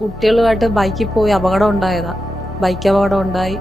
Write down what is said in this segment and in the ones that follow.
കുട്ടികളുമായിട്ട് ബൈക്കിൽ പോയി അപകടം ഉണ്ടായതാ. ബൈക്ക് അപകടം ഉണ്ടായി.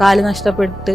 കാൽ നഷ്ടപ്പെട്ട്.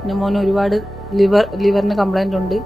പിന്നെ മോന് ഒരുപാട് ലിവർ ലിവറിന് കംപ്ലൈന്റ് ഉണ്ട്.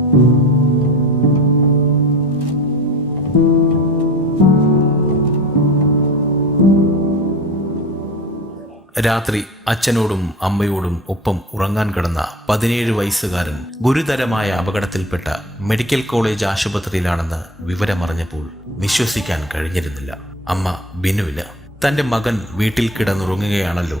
രാത്രി അച്ഛനോടും അമ്മയോടും ഒപ്പം ഉറങ്ങാൻ കിടന്ന പതിനേഴ് വയസ്സുകാരൻ ഗുരുതരമായ അപകടത്തിൽപ്പെട്ട മെഡിക്കൽ കോളേജ് ആശുപത്രിയിലാണെന്ന് വിവരമറിഞ്ഞപ്പോൾ വിശ്വസിക്കാൻ കഴിഞ്ഞിരുന്നില്ല. അമ്മ ബിനുവിന് തന്റെ മകൻ വീട്ടിൽ കിടന്നുറങ്ങുകയാണല്ലോ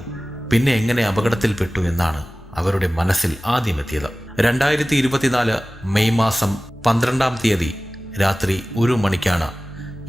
പിന്നെ എങ്ങനെ അപകടത്തിൽപ്പെട്ടു എന്നാണ് അവരുടെ മനസ്സിൽ ആദ്യമെത്തിയത്. രണ്ടായിരത്തി ഇരുപത്തിനാല് മെയ് മാസം പന്ത്രണ്ടാം തീയതി രാത്രി ഒരു മണിക്കാണ്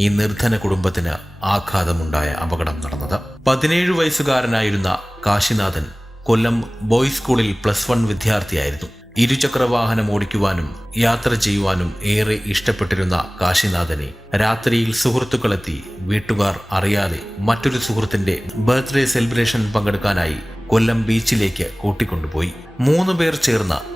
ഈ നിർധന കുടുംബത്തിന് ആഘാതമുണ്ടായ അപകടം നടന്നത്. പതിനേഴ് വയസ്സുകാരനായിരുന്ന കാശിനാഥൻ കൊല്ലം ബോയ്സ് സ്കൂളിൽ പ്ലസ് വൺ വിദ്യാർത്ഥിയായിരുന്നു. ഇരുചക്ര വാഹനം ഓടിക്കുവാനും യാത്ര ചെയ്യുവാനും ഏറെ ഇഷ്ടപ്പെട്ടിരുന്ന കാശിനാഥനെ രാത്രിയിൽ സുഹൃത്തുക്കളെത്തി വീട്ടുകാർ അറിയാതെ മറ്റൊരു സുഹൃത്തിന്റെ ബർത്ത്ഡേ സെലിബ്രേഷൻ പങ്കെടുക്കാനായി കൊല്ലം ബീച്ചിലേക്ക് കൂട്ടിക്കൊണ്ടുപോയി. മൂന്ന് പേർ ചേർന്ന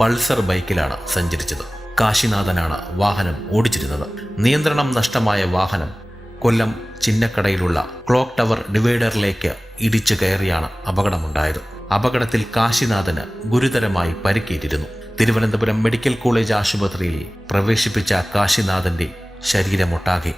പൾസർ ബൈക്കിലാണ് സഞ്ചരിച്ചത്. കാശിനാഥനാണ് വാഹനം ഓടിച്ചിരുന്നത്. നിയന്ത്രണം നഷ്ടമായ വാഹനം കൊല്ലം ചിന്നക്കടയിലുള്ള ക്ലോക്ക് ടവർ ഡിവൈഡറിലേക്ക് ഇടിച്ചു കയറിയാണ് അപകടമുണ്ടായത്. അപകടത്തിൽ കാശിനാഥന് ഗുരുതരമായി പരിക്കേറ്റിരുന്നു. തിരുവനന്തപുരം മെഡിക്കൽ കോളേജ് ആശുപത്രിയിൽ പ്രവേശിപ്പിച്ച കാശിനാഥന്റെ ശരീരമൊട്ടാകെ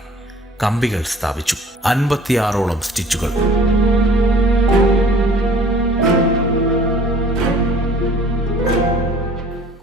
കമ്പികൾ സ്ഥാപിച്ചു. അൻപത്തിയാറോളം സ്റ്റിച്ചുകൾ.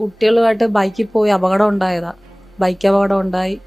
കുട്ടികളുമായിട്ട് ബൈക്കിൽ പോയി അപകടം ഉണ്ടായതാ. ബൈക്ക് അപകടം ഉണ്ടായി.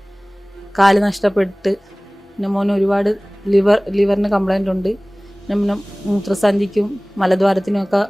കാൽ നഷ്ടപ്പെട്ട്. പിന്നെ മോന് ഒരുപാട് ലിവർ ലിവറിന് കംപ്ലൈന്റ് ഉണ്ട്. പിന്നെ പിന്നെ മൂത്രസഞ്ചിക്കും മലദ്വാരത്തിനുമൊക്കെ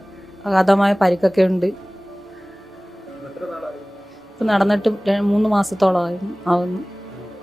അഗാധമായ പരിക്കൊക്കെ ഉണ്ട്. ഇപ്പം നടന്നിട്ട് മൂന്ന് മാസത്തോളമായിരുന്നു. ആവുന്നു.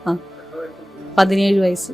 ആ. പതിനേഴ് വയസ്സ്.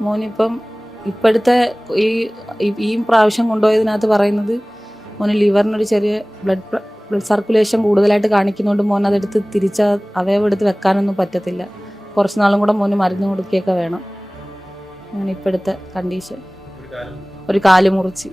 മോനിപ്പം ഇപ്പോഴത്തെ ഈ- ഈ പ്രാവശ്യം കൊണ്ടുപോയതിനകത്ത് പറയുന്നത് മോന് ലിവറിനൊരു ചെറിയ ബ്ലഡ് ബ്ലഡ് സർക്കുലേഷൻ കൂടുതലായിട്ട് കാണിക്കുന്നതുകൊണ്ട് മോൻ അതെടുത്ത് തിരിച്ച അവയവം എടുത്ത് വെക്കാനൊന്നും പറ്റത്തില്ല. കുറച്ച് നാളും കൂടെ മോന് മരുന്ന് കൊടുക്കുകയൊക്കെ വേണം. അങ്ങനെ ഇപ്പോഴത്തെ കണ്ടീഷൻ. ഒരു കാൽ മുറിച്ച്.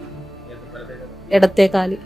ഇടത്തെ കാൽ.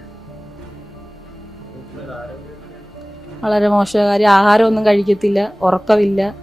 വളരെ മോശകാരി ആഹാരമൊന്നും കഴിക്കത്തില്ല. ഉറക്കമില്ല.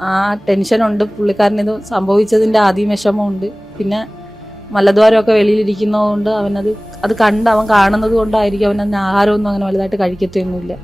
ആ ടെൻഷനുണ്ട്. പുള്ളിക്കാരനിത് സംഭവിച്ചതിന്റെ ആദ്യം വിഷമമുണ്ട് പിന്നെ മലദ്വാരമൊക്കെ വെളിയിലിരിക്കുന്നതുകൊണ്ട് അവനത് അത് കണ്ട് അവൻ കാണുന്നത് കൊണ്ടായിരിക്കും അവൻ അതിന് ആഹാരമൊന്നും അങ്ങനെ വലുതായിട്ട് കഴിക്കത്തൊന്നുമില്ല.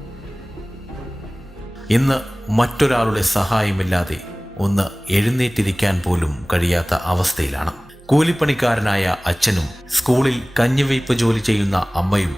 ഇന്ന് മറ്റൊരാളുടെ സഹായമില്ലാതെ ഒന്ന് എഴുന്നേറ്റിരിക്കാൻ പോലും കഴിയാത്ത അവസ്ഥയിലാണ്. കൂലിപ്പണിക്കാരനായ അച്ഛനും സ്കൂളിൽ കഞ്ഞിവയ്പ് ജോലി ചെയ്യുന്ന അമ്മയും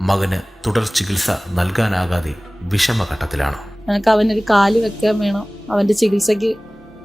മകന് തുടർ ചികിത്സ നൽകാനാകാതെ വിഷമഘട്ടത്തിലാണ്. ഞങ്ങൾക്ക് അവനൊരു കാൽ വെക്കാൻ വേണം. അവന്റെ ചികിത്സയ്ക്ക്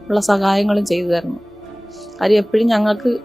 ഉള്ള സഹായങ്ങളും ചെയ്തു തരണം. കാര്യം എപ്പോഴും ഞങ്ങൾക്ക്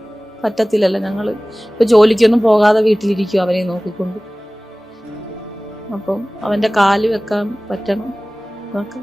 പറ്റത്തില്ലല്ലോ ഞങ്ങൾ ഇപ്പൊ ജോലിക്കൊന്നും പോകാതെ വീട്ടിലിരിക്കും അവനെ നോക്കിക്കൊണ്ട്. അപ്പം അവന്റെ കാൽ വെക്കാൻ പറ്റണം.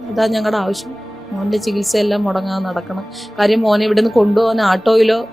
അതാ ഞങ്ങളുടെ ആവശ്യം. മോന്റെ ചികിത്സയെല്ലാം മുടങ്ങാതെ നടക്കണം. കാര്യം മോനെ ഇവിടെ നിന്ന് കൊണ്ടുപോകാൻ ആട്ടോയിലോ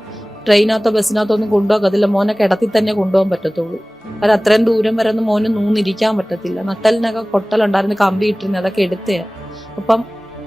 ട്രെയിനകത്തോ ബസ്സിനകത്തോ ഒന്നും കൊണ്ടുപോകത്തില്ല മോനെ കിടത്തി തന്നെ കൊണ്ടുപോകാൻ പറ്റത്തുള്ളൂ. കാരണം അത്രയും ദൂരം വരെ ഒന്നും മോന് നൂന്നിരിക്കാൻ പറ്റത്തില്ല. നട്ടലിനൊക്കെ കൊട്ടലുണ്ടായിരുന്നു കമ്പി ഇട്ടിരുന്നു അതൊക്കെ എടുത്തേ അപ്പം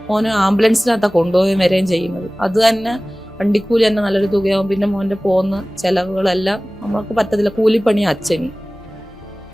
മോന് ആംബുലൻസിനകത്താണ് കൊണ്ടുപോയി വരികയും ചെയ്യുന്നത്. അത് തന്നെ വണ്ടിക്കൂലി തന്നെ നല്ലൊരു തുകയാവും. പിന്നെ മോന്റെ പോകുന്ന ചിലവുകളെല്ലാം നമ്മൾക്ക് പറ്റത്തില്ല. കൂലിപ്പണി അച്ഛന്.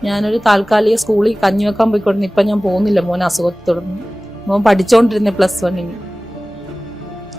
ഞാനൊരു താൽക്കാലിക സ്കൂളിൽ കഞ്ഞി വെക്കാൻ പോയിക്കൊണ്ടിരുന്നു ഇപ്പം ഞാൻ പോകുന്നില്ല മോൻ അസുഖത്തെ തുടർന്ന് മോൻ പഠിച്ചുകൊണ്ടിരുന്ന പ്ലസ് വണ്ണിന്.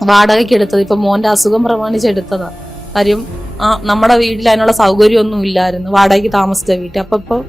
വാടകയ്ക്ക് എടുത്തത്. ഇപ്പം മോന്റെ അസുഖം പ്രമാണിച്ച് എടുത്തതാണ് കാര്യം ആ നമ്മുടെ വീട്ടിൽ അതിനുള്ള സൗകര്യമൊന്നും ഇല്ലായിരുന്നു. വാടകയ്ക്ക് താമസിച്ച വീട്ടിൽ. അപ്പം ഇപ്പോൾ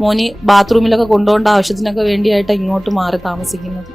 മോനി ബാത്റൂമിലൊക്കെ കൊണ്ടുപോകേണ്ട ആവശ്യത്തിനൊക്കെ വേണ്ടിയായിട്ട് ഇങ്ങോട്ട് മാറി താമസിക്കുന്നത്.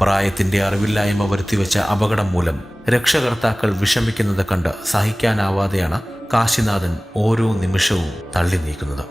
പ്രായത്തിന്റെ അറിവില്ലായ്മ വരുത്തിവെച്ച അപകടം മൂലം രക്ഷകർത്താക്കൾ വിഷമിക്കുന്നത് കണ്ട് സഹിക്കാനാവാതെയാണ് കാശിനാഥൻ ഓരോ നിമിഷവും തള്ളി നീക്കുന്നത്.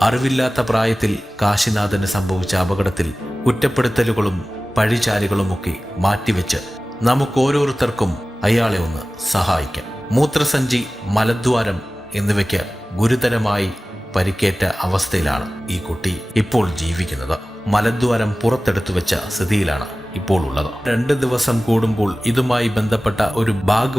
അറിവില്ലാത്ത പ്രായത്തിൽ കാശിനാഥന് സംഭവിച്ച അപകടത്തിൽ കുറ്റപ്പെടുത്തലുകളും പഴിചാരികളുമൊക്കെ മാറ്റിവെച്ച് നമുക്കോരോരുത്തർക്കും അയാളെ ഒന്ന് സഹായിക്കാം. മൂത്രസഞ്ചി മലദ്വാരം എന്നിവയ്ക്ക് ഗുരുതരമായി പരിക്കേറ്റ അവസ്ഥയിലാണ് ഈ കുട്ടി ഇപ്പോൾ ജീവിക്കുന്നത്. മലദ്വാരം പുറത്തെടുത്തു വെച്ച സ്ഥിതിയിലാണ് ഇപ്പോൾ ഉള്ളത് രണ്ട് ദിവസം കൂടുമ്പോൾ ഇതുമായി ബന്ധപ്പെട്ട ഒരു ബാഗ്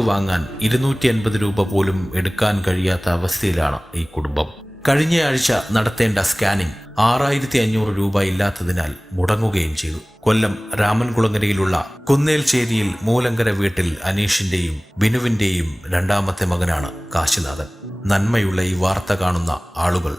വാങ്ങാൻ ഇരുന്നൂറ്റി അൻപത് രൂപ പോലും എടുക്കാൻ കഴിയാത്ത അവസ്ഥയിലാണ് ഈ കുടുംബം. കഴിഞ്ഞയാഴ്ച നടത്തേണ്ട സ്കാനിംഗ് ആറായിരത്തി അഞ്ഞൂറ് രൂപ ഇല്ലാത്തതിനാൽ മുടങ്ങുകയും ചെയ്തു. കൊല്ലം രാമൻകുളങ്ങരയിലുള്ള കുന്നേൽശ്ശേരിയിൽ മൂലങ്കര വീട്ടിൽ അനീഷിന്റെയും ബിനുവിന്റെയും രണ്ടാമത്തെ മകനാണ് കാശിനാഥൻ. നന്മയുള്ള ഈ വാർത്ത കാണുന്ന ആളുകൾ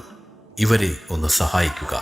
ഇവരെ ഒന്ന് സഹായിക്കുക.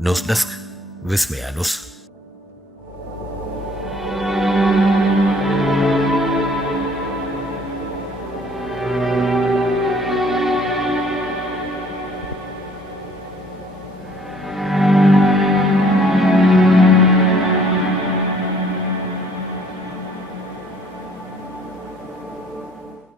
News desk Vismaya news.